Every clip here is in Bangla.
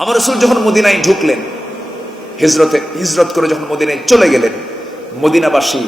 আমার রসুল যখন মদিনায় ঢুকলেন, হিজরতে, হিজরত করে যখন মদিনায় চলে গেলেন, মদিনাবাসী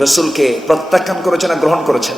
রসুলকে প্রত্যাখ্যান করেছেন আর গ্রহণ করেছেন।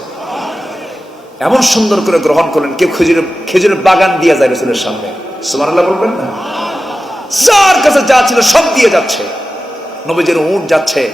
এমন সুন্দর করে গ্রহণ করলেন, কেউ খেজুরের খেজুরের বাগান দিয়ে যায় রসুলের সামনে। সুমানাল্লাহ বলবেন না? যার কাছে যা ছিল সব দিয়ে যাচ্ছে। নবীজের উঠ যাচ্ছে।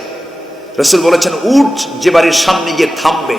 রসুল বলেছেন উঠ যে বাড়ির সামনে গিয়ে থামবে,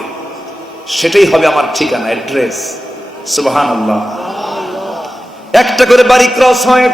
সেটাই হবে আমার ঠিকানা, অ্যাড্রেস। সুবাহান আল্লাহ একটা করে বাড়ি ক্রস হয়।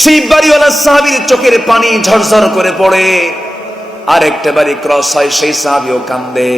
সেই বাড়িওয়ালা সাহাবির চোখের পানি ঝরঝর করে পড়ে। আর একটা বাড়ি ক্রস হয়, সেই সাহাবিও কান্দে।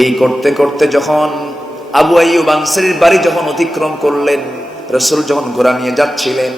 এই করতে করতে যখন আবু আইয়ুব আনসারির বাড়ি যখন অতিক্রম করলেন, রসুল যখন ঘোরা নিয়ে যাচ্ছিলেন,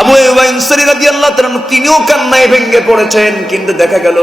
আবু আইয়ুব আনসারি রাদিয়াল্লাহু তিনিও কান্নায় ভেঙে পড়েছেন, কিন্তু দেখা গেল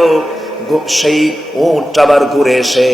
সেই উটটা আবার ঘুরে এসে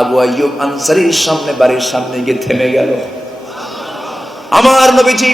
আবু আইয়ুব আনসারির সামনে, বাড়ির সামনে গিয়ে থেমে গেল। আমার নবীজি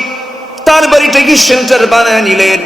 তার বাড়িটা কি সেন্টার বানায় নিলেন।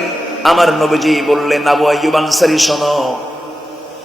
আমার নবীজি বললেন, আবু আইয়ুব আনসারি, শোনো,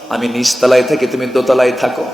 আমি নিচতলায় থেকে তুমি দোতলায় থাকো।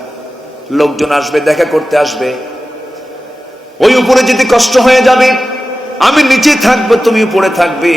লোকজন আসবে, দেখা করতে আসবে। ওই উপরে যদি কষ্ট হয়ে যাবে, আমি নিচে থাকব, তুমি উপরে থাকবে।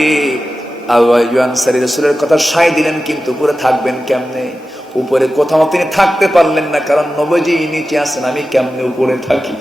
আনসারি রাসূলের কথা সায় দিলেন, কিন্তু উপরে থাকবেন কেমনে? উপরে কোথাও তিনি থাকতে পারলেন না, কারণ নবজি নিচে আছেন, আমি কেমনে উপরে থাকি?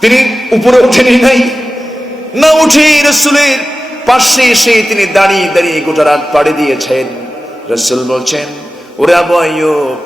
তিনি উপরে ওঠেনি নাই। না উঠে রসুলের পাশে এসে তিনি দাঁড়িয়ে দাঁড়িয়ে গোটা রাত পাড়ে দিয়েছেন। রসুল বলছেন, ওরে আবু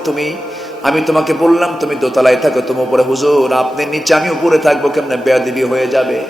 তুমি, আমি তোমাকে বললাম, তুমি দোতলায় থাকো, তুমি উপরে, হুজুর, আপনি নিচে, আমি উপরে থাকব, কেমনে বেয়াদিবি হয়ে যাবে?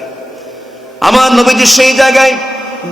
আমার নবীজি সেই জায়গায়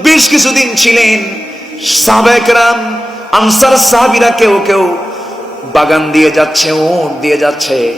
বেশ কিছুদিন ছিলেন। সাহাবাহাম আনসার সাহাবিরা কেউ কেউ বাগান দিয়ে যাচ্ছে, উট দিয়ে যাচ্ছে।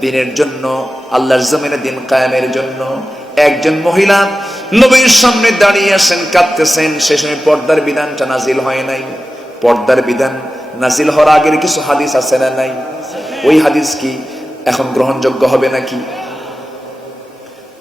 দিনের জন্য আল্লাহর জমিনে দিন কায়েমের জন্য একজন মহিলা নবীর সামনে দাঁড়িয়ে আছেন কাঁদতেছেন। সে সময় পর্দার বিধানটা নাজিল হয় নাই। পর্দার বিধান নাজিল হওয়ার আগের কিছু হাদিস আছে না নাই? ওই হাদিস কি এখন গ্রহণযোগ্য হবে নাকি?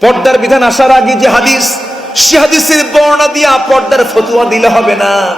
পর্দার বিধান আসার আগে যে হাদিস, সে হাদিসের বর্ণনা দিয়া পর্দার ফতুয়া দিলে হবে না।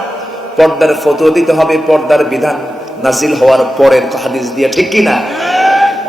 পর্দার ফতুয়া দিতে হবে, পর্দার বিধান নাজিল হওয়ার পরের হাদিস দিয়ে, ঠিক কি না?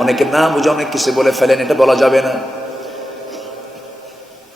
অনেকে, না বুঝে, অনেক কিছু বলে ফেলেন, এটা বলা যাবে না।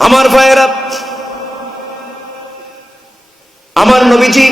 আমার ভাইয়েরা, আমার নবীজি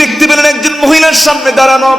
দেখতে পেলেন একজন মহিলার সামনে দাঁড়ানো।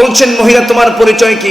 বলছেন, মহিলা, তোমার পরিচয় কি?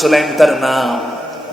সুলাইম, তার নাম।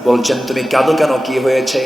বলছেন, তুমি কাঁদো কেন? কি হয়েছে?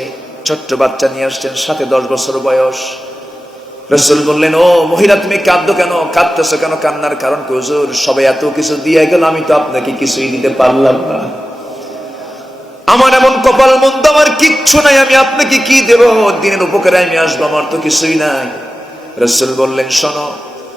ছোট্ট বাচ্চা নিয়ে আসছেন, সাথে দশ বছর বয়স। রসুল বললেন, ও মহিলা, তুমি কাঁদো কেন? কাঁদতেছো কেন? কান্নার কারণ কি? হুজুর, সবাই এত কিছু দিয়ে গেল, আমি তো আপনাকে কিছুই দিতে পারলাম না। আমার এমন কপাল মন্দ, আমার কিচ্ছু নাই, আমি আপনাকে কি দেব? দিনের উপকারে আমি আসব, আমার তো কিছুই নাই। রসুল বললেন, শোনো,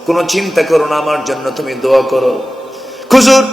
কোনো চিন্তা করো না, আমার জন্য তুমি দোয়া করো। খুজুর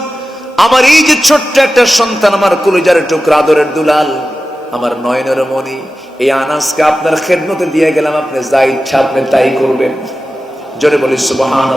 আমার এই যে ছোট্ট একটা সন্তান, আমার কলিজার টুকরা আদরের দুলাল, আমার নয়নের মনি এই আনাজকে আপনার খেদমতে দিয়ে গেলাম, আপনি যা ইচ্ছা আপনি তাই করবেন। জোরে বলি সুবহান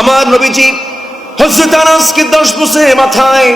আমার নবীজি হজরত আনাসকে দশ বছর মাথায়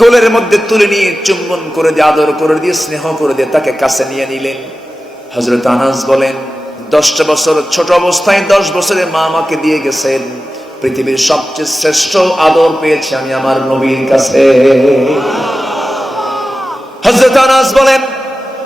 কোলের মধ্যে তুলে নিয়ে চুম্বন করে দিয়ে, আদর করে দিয়ে, স্নেহ করে দিয়ে তাকে কাছে নিয়ে নিলেন। হজরত আনাস বলেন দশটা বছর, ছোট অবস্থায় দশ বছরে মা আমাকে দিয়ে গেছেন। পৃথিবীর সবচেয়ে শ্রেষ্ঠ আদর পেয়েছি আমি আমার নবীর কাছে। হজরত আনাস বলেন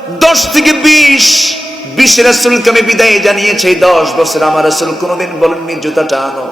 দশ থেকে বিশ বিশ রাসুলকে আমি বিদায় জানিয়েছি, দশ বছর আমার রাসুল কোনোদিন বলেননি, জুতাটা আনো,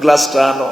গ্লাসটা আনো,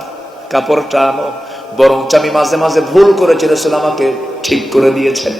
কাপড়টা আনো, বরঞ্চ আমি মাঝে মাঝে ভুল করেছি, রসুল আমাকে ঠিক করে দিয়েছেন।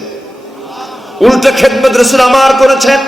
উল্টা খেদমত রসুল আমার করেছেন।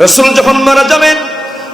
রসুল যখন মারা যাবেন,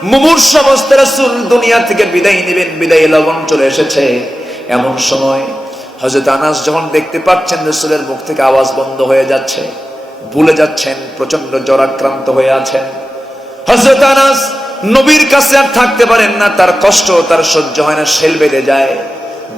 মুমূর্ষ অবস্থায় রসুল দুনিয়া থেকে বিদায় নেবেন, বিদায় লবণ চলে এসেছে। এমন সময় হজরত আনাস যখন দেখতে পাচ্ছেন, রসুলের মুখ থেকে আওয়াজ বন্ধ হয়ে যাচ্ছে। ভুলে যাচ্ছেন প্রচণ্ড জ্বরাক্রান্ত হয়ে আছেন। হজরত আনাস নবীর কাছে আর থাকতে পারেন না, তার কষ্ট তার সহ্য হয় না সেল বেঁধে যায়।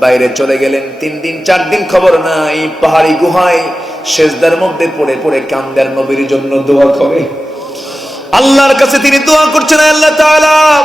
বাইরে চলে গেলেন, তিন দিন, চার দিন খবর নাই, পাহাড়ি গুহায় শেষদার মধ্যে পড়ে পড়ে কান্দার নবীর জন্য দোয়া করে। আল্লাহর কাছে তিনি দোয়া করছেন, আল্লাহ তাআলা,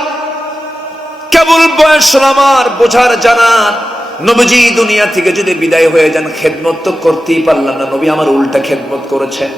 কেবল বয়স আমার, বোঝার জানান নবীজি দুনিয়া থেকে যদি বিদায় হয়ে যান, খেদমত তো করতেই পারলাম না। নবী আমার উল্টা খেদমত করেছেন।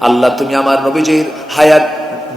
আল্লাহ, তুমি আমার নবীজির হায়াত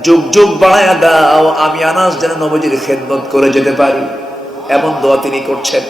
যুগ যুগ বাড়ায়া দাও, আমি আনাস যেন খেদমত করে যেতে পারি। এমন দোয়া তিনি করছেন।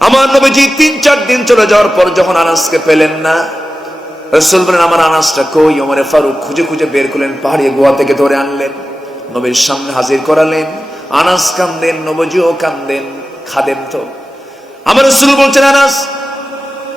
আমার নবীজি তিন চার দিন চলে যাওয়ার পর যখন আনাসকে পেলেন না, রসুল বলেন, আমার আনাসটা কই? ওমরে ফারুক খুঁজে খুঁজে বের করলেন, পাহাড়ি গোয়া থেকে ধরে আনলেন। নবীর সামনে হাজির করালেন। আনাস কান্দেন, নবজিও কান্দেন খাদেন তো। আমার রসুল বলছেন, আনাস,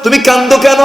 তুমি কান্দো কেন?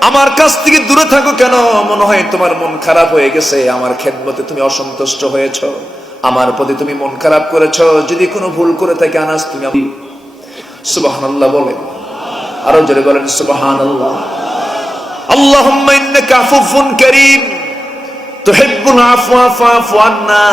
আমার কাছ থেকে দূরে থাকো কেন? মনে হয় তোমার মন খারাপ হয়ে গেছে। আমার খেদমতে তুমি অসন্তুষ্ট হয়েছ। আমার প্রতি তুমি মন খারাপ করেছ। যদি কোনো ভুল করে থাকে, আনাস, তুমি সুবাহান বলেন আরও জোরে বলেন সুবাহান আল্লাহ আল্লাহুম্মা ইন্নাকা আফুফুন কারীম। তুহিব্বুল আফওয়া ফাফু আন্না।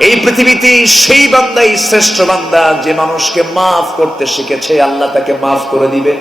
এই পৃথিবীতে সেই বান্দাই শ্রেষ্ঠ বান্দা যে মানুষকে মাফ করতে শিখেছে, আল্লাহ তাকে মাফ করে দিবে।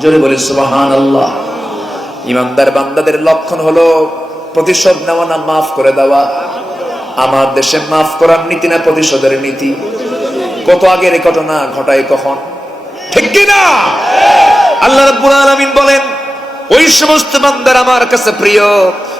জোরে বলে সুবাহান আল্লাহ ইমানদার বান্দাদের লক্ষণ হলো প্রতিশোধ নেওয়া না মাফ করে দেওয়া। আমার দেশে মাফ করার নীতি না প্রতিশোধের নীতি। কত আগের ঘটনা, ঘটায় কখন? ঠিক কি না আল্লাহ রাব্বুল আলামিন বলেন ওই সমস্ত বান্দার আমার কাছে প্রিয়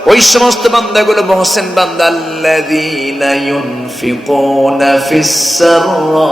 ওই সমস্ত বান্দাগুলো মহসেন বান্দা আল্লাযীনা ইউনফিকুনা ফিস সাররা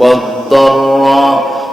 ওয়াদ-দাররা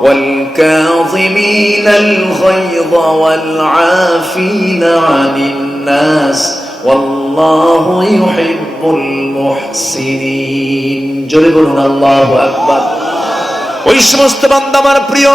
والكاظمين الغيظ والعافين عن الناس والله يحب المحسنين জোরে বলুন আল্লাহু আকবার ওই সমস্ত বান্দা আমার প্রিয়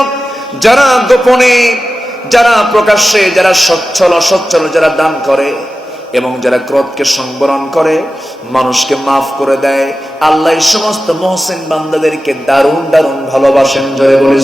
যারা গোপনে যারা প্রকাশ্যে, যারা সচ্ছল, অসচ্ছল, যারা দান করে এবং যারা ক্রোধকে সংবরণ করে, মানুষকে মাফ করে দেয়, আল্লাহ সমস্ত মহসিন বান্দাদেরকে দারুণ দারুণ ভালোবাসেন। জয় বলি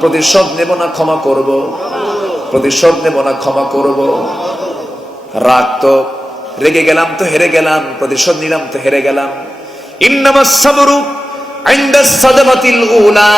প্রতিশোধ নেব না, ক্ষমা করব। প্রতিশোধ নেব না, ক্ষমা করব। রাগ তো রেগে গেলাম তো হেরে গেলাম, প্রতিশোধ নিলাম তো হেরে গেলাম। ইন্নামাস সাবরু ইনদা সাদামাতিল উলা।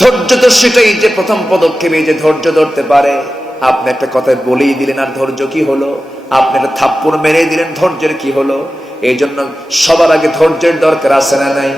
ধৈর্য তো সেটাই যে প্রথম পদক্ষেপে যে ধৈর্য ধরতে পারে। আপনি একটা কথা বলেই দিলেন, আর ধৈর্য কি হলো? আপনি একটা থাপ্পড় মেরে দিলেন, ধৈর্যের কি হলো? এই জন্য সবার আগে ধৈর্যের দরকার আছে না নাই?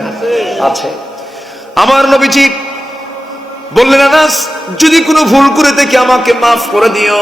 আছে। আমার নবীজি বললেন, আনাস, যদি কোনো ভুল করে থেকে আমাকে মাফ করে দিও।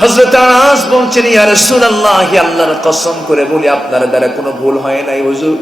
হযরত আনাস বলছেন, ইয়া রাসূলুল্লাহ, আল্লাহর কসম করে বলি, আপনার দ্বারা কোনো ভুল হয় নাই হুজুর।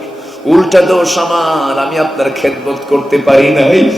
উল্টা দোষ আমার, আমি আপনার খেদমত করতে পারি নাই।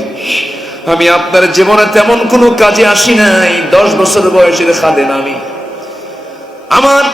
আমি আপনার জীবনে তেমন কোনো কাজে আসি নাই। দশ বছর বয়সের খাদেন আমি। আমার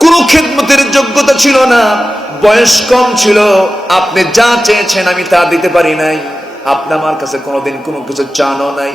কোনো খেদমতের যোগ্যতা ছিল না। বয়স কম ছিল। আপনি যা চেয়েছেন আমি তা দিতে পারি নাই। আপনি আমার কাছে কোনোদিন কোনো কিছু চানও নাই।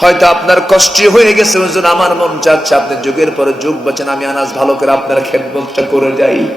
হয়তো আপনার কষ্ট হয়ে গেছে হুজুর আমার মন চাচ্ছে আপনি যুগের পরে যুগ বলছেন আমি আনাজ ভালো করে আপনার খেদমতটা করে যাই।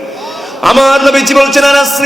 আমার নবীজি বলছেন, আনাস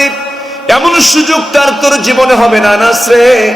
এমন সুযোগ তার তোর জীবনে হবে না, আনাস রে।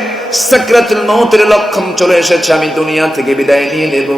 লক্ষণ চলে এসেছে, আমি দুনিয়া থেকে বিদায় নিয়ে নেব।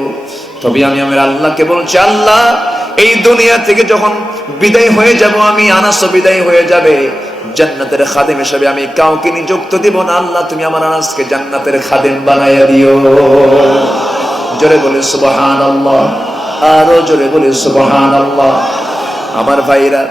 তবে আমি আমার আল্লাহকে বলছি, আল্লাহ, এই দুনিয়া থেকে যখন বিদায় হয়ে যাব, আমি আনাসও বিদায় হয়ে যাবে। জান্নাতের খাদেম হিসেবে আমি কাউকে নিযুক্ত দিব না। আল্লাহ, তুমি আমার আনাসকে জান্নাতের খাদেম বানাইয়া দিও। জোরে বলে সুবহান আল্লাহ আরও জোরে বলে সুবহান আল্লাহ আমার ভাইরা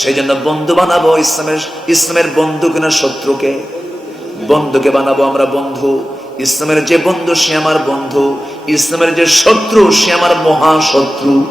সেই জন্য বন্ধু বানাবো ইসলামের ইসলামের বন্ধু কিনা শত্রুকে। বন্ধুকে বানাবো আমরা বন্ধু। ইসলামের যে বন্ধু, সে আমার বন্ধু। ইসলামের যে শত্রু, সে আমার মহা শত্রু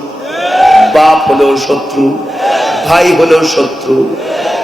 বাপ হলো শত্রু, ভাই হলো শত্রু।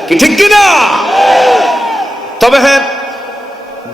কি ঠিক কিনা? তবে হ্যাঁ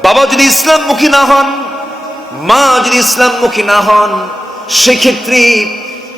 বাবা যদি ইসলাম মুখী না হন, মা যদি ইসলাম মুখী না হন, সেক্ষেত্রে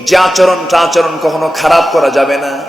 যে আচরণটা আচরণ কখনো খারাপ করা যাবে না।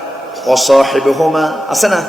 অসহেবহুমা, আছে না?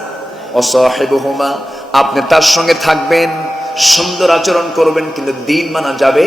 অসহেবহুমা আপনি তার সঙ্গে থাকবেন, সুন্দর আচরণ করবেন, কিন্তু দিন মানা যাবে।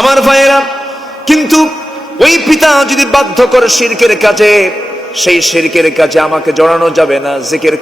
আমার কিন্তু ওই পিতা যদি বাধ্য করে শিরকের কাজে, সেই শিরকের কাজে আমাকে জড়ানো যাবে না, জিকির